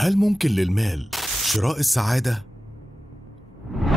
هل ممكن للمال شراء السعادة؟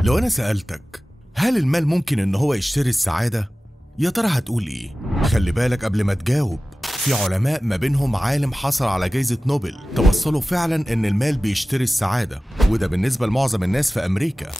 لو أنا سألتك هل المال ممكن إن هو يشتري السعادة؟ يا ترى هتقول إيه؟ خلي بالك قبل ما تجاوب في علماء ما بينهم عالم حصل على جائزة نوبل توصلوا فعلا إن المال بيشتري السعادة وده بالنسبة لمعظم الناس في أمريكا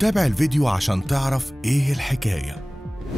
تابع الفيديو عشان تعرف إيه الحكاية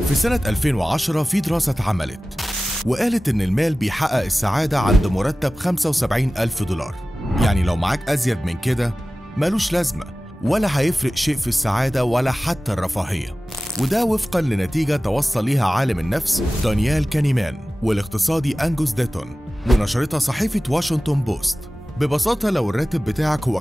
في سنة 2010 في دراسة اتعملت وقالت إن المال بيحقق السعادة عند مرتب 75 ألف دولار يعني لو معاك أزيد من كده ملوش لازمة ولا هيفرق شيء في السعادة ولا حتى الرفاهية. وده وفقا لنتيجة توصل ليها عالم النفس دانيال كانيمان والاقتصادي أنجوس ديتون ونشرتها صحيفة واشنطن بوست. ببساطة لو الراتب بتاعك هو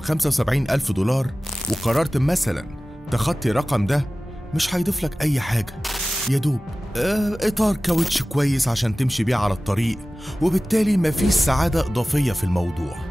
75 ألف دولار وقررت مثلا تخطي الرقم ده مش هيضيف لك أي حاجة. يا دوب آه، إطار كاوتش كويس عشان تمشي بيه على الطريق وبالتالي مفيش سعادة إضافية في الموضوع.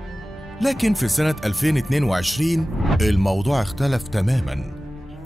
لكن في سنة 2022 الموضوع اختلف تماما.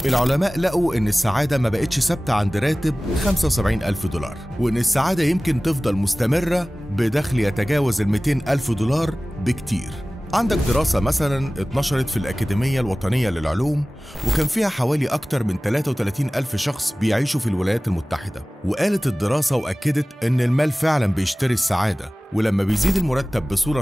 العلماء لقوا إن السعادة ما بقتش ثابتة عند راتب 75 ألف دولار وإن السعادة يمكن تفضل مستمرة بدخل يتجاوز ال 200 ألف دولار بكتير. عندك دراسة مثلا اتنشرت في الأكاديمية الوطنية للعلوم وكان فيها حوالي أكتر من 33 ألف شخص بيعيشوا في الولايات المتحدة. وقالت الدراسة وأكدت إن المال فعلا بيشتري السعادة ولما بيزيد المرتب بصورة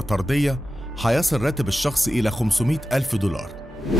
طردية هيصل راتب الشخص إلى 500 ألف دولار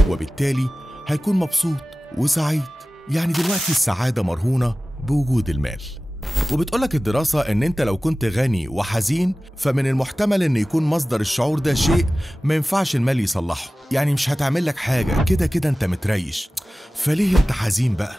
وبالتالي هيكون مبسوط وسعيد. يعني دلوقتي السعادة مرهونة بوجود المال. وبتقولك الدراسة إن أنت لو كنت غني وحزين فمن المحتمل إن يكون مصدر الشعور ده شيء ما ينفعش المال يصلحه. يعني مش هتعمل لك حاجة كده كده أنت متريش. فليه أنت حزين بقى؟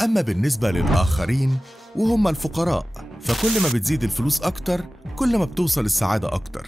أما بالنسبة للآخرين وهم الفقراء فكل ما بتزيد الفلوس أكتر كل ما بتوصل السعادة أكتر.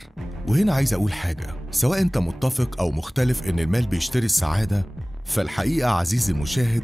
وهنا عايز أقول حاجة. سواء أنت متفق أو مختلف إن المال بيشتري السعادة فالحقيقة عزيزي المشاهد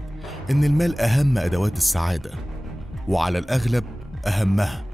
إن المال أهم أدوات السعادة. وعلى الأغلب أهمها.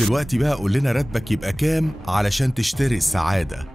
دلوقتي بقى قول لنا راتبك يبقى كام علشان تشتري السعادة.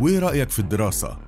وإيه رأيك في الدراسة؟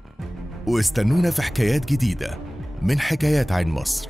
واستنونا في حكايات جديدة من حكايات عين مصر.